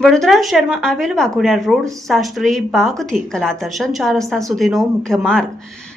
વડોદરા શહેરમાં આવેલ વાઘોડિયા રોડ શાસ્ત્રી બાગથી કલા દર્શન ચાર રસ્તા સુધીનો મુખ્ય માર્ગ.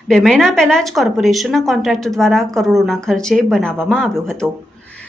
બે મહિના પહેલા જ કોર્પોરેશનના કોન્ટ્રાક્ટર દ્વારા કરોડોના ખર્ચે બનાવવામાં આવ્યો હતો.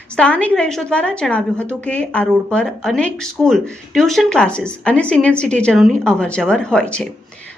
સ્થાનિક રહીશો દ્વારા જણાવ્યું હતું કે આ રોડ પર અનેક સ્કૂલ, ટ્યુશન ક્લાસીસ અને સિનિયર સિટીઝનોની અવરજવર હોય છે.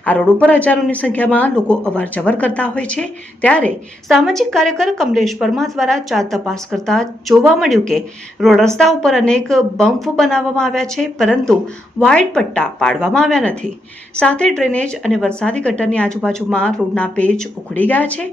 આ રોડ ઉપર હજારોની સંખ્યામાં લોકો અવરજવર કરતા હોય છે. ત્યારે સામાજિક કાર્યકર કમલેશ પરમાર દ્વારા ચાર તપાસ કરતા જોવા મળ્યું કે રોડ રસ્તા ઉપર અનેક બમ્પ બનાવવામાં આવ્યા છે, પરંતુ વાઇડ પટ્ટા પાડવામાં આવ્યા નથી. સાથે ડ્રેનેજ અને વરસાદી ગટરની આજુબાજુમાં રોડના પેચ ઉખડી ગયા છે.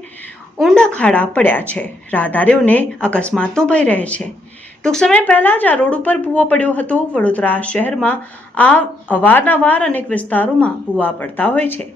ઊંડા ખાડા પડ્યા છે. રાહદારીઓને અકસ્માતનો ભય રહે છે. ટૂંક સમય પહેલાં જ આ રોડ ઉપર ભૂવો પડ્યો હતો. વડોદરા શહેરમાં આ અવારનવાર અનેક વિસ્તારોમાં ભૂવા પડતા હોય છે.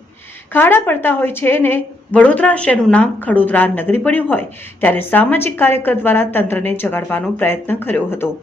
ખાડા પડતા હોય છે ને વડોદરા શહેરનું નામ ખડોદરા નગરી પડ્યું હોય ત્યારે સામાજિક કાર્યકર દ્વારા તંત્રને જગાડવાનો પ્રયત્ન કર્યો હતો.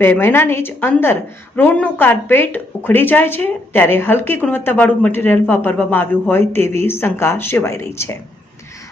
બે મહિનાની જ અંદર રોડનું કાર્પેટ ઉખડી જાય છે. ત્યારે હલકી ગુણવત્તાવાળું મટીરિયલ વાપરવામાં આવ્યું હોય તેવી શંકા સેવાઈ રહી છે.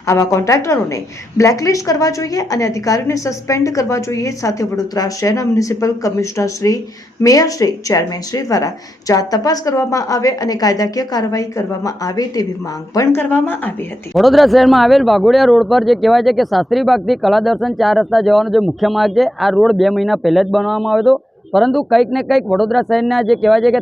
આવા કોન્ટ્રાક્ટરોને બ્લેકલિસ્ટ કરવા જોઈએ અને અધિકારીઓને સસ્પેન્ડ કરવા જોઈએ. સાથે વડોદરા શહેરના municipal commissioner Shri, mayor Shri, chairman Shri દ્વારા જાત તપાસ કરવામાં આવે અને કાયદાકીય કાર્યવાહી કરવામાં આવે તેવી માંગ પણ કરવામાં આવી હતી. વડોદરા શહેરમાં આવેલ વાઘોડિયા રોડ પર જે કહેવાય છે કે શાસ્ત્રી બાગથી કલા દર્શન ચાર રસ્તા જવાનો જે મુખ્ય માર્ગ છે, આ રોડ બે મહિના પહેલાં જ બનાવવામાં આવ્યો હતો. પરંતુ કંઈક ને કંઈક વડોદરા શહેરના જે કહેવાય છે કે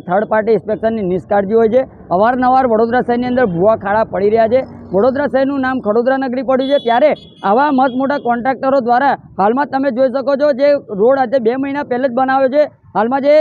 થર્ડ પાર્ટી ઇન્સ્પેક્શનની નિષ્કાળજી હોય છે. અવારનવાર વડોદરા શહેરની અંદર ભૂવા ખાડા પડી રહ્યા છે. વડોદરા શહેરનું નામ ખડોદરા નગરી પડ્યું છે. ત્યારે આવા મત મોટા કોન્ટ્રાક્ટરો દ્વારા હાલમાં તમે જોઈ શકો છો જે રોડ આજે બે મહિના પહેલાં જ બનાવ્યો છે. હાલમાં જે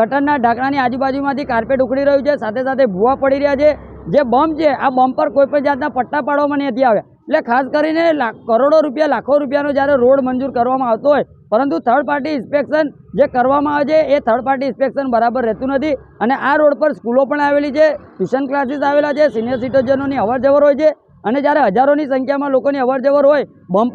ગટરના ઢાંકણાની આજુબાજુમાંથી કાર્પેટ ઉખડી રહ્યું છે. સાથે સાથે ભૂવા પડી રહ્યા છે. જે બમ્પ છે, આ બમ્પ પર કોઈ પણ જાતના પટ્ટા પાડવામાં નથી આવ્યા. એટલે ખાસ કરીને કરોડો રૂપિયા, લાખો રૂપિયાનો જ્યારે રોડ મંજૂર કરવામાં આવતો હોય, પરંતુ થર્ડ પાર્ટી ઇન્સ્પેક્શન જે કરવામાં આવે છે, એ થર્ડ પાર્ટી ઇન્સ્પેક્શન બરાબર રહેતું નથી. અને આ રોડ પર સ્કૂલો પણ આવેલી છે, ટ્યુશન ક્લાસીસ આવેલા છે સિનિયર સિટીઝનોની અવરજવર હોય છે. અને જ્યારે હજારોની સંખ્યામાં લોકોની અવરજવર હોય, બમ્પ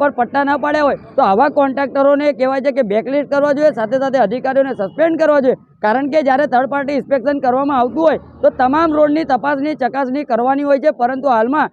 પર પટ્ટા ના પાડ્યા હોય, તો આવા કોન્ટ્રાક્ટરોને કહેવાય છે કે બેકલિસ્ટ કરવા જોઈએ, સાથે સાથે અધિકારીઓને સસ્પેન્ડ કરવા જોઈએ. કારણ કે જ્યારે થર્ડ પાર્ટી ઇન્સ્પેક્શન કરવામાં આવતું હોય, તો તમામ રોડની તપાસની, ચકાસણી કરવાની હોય છે, પરંતુ હાલમાં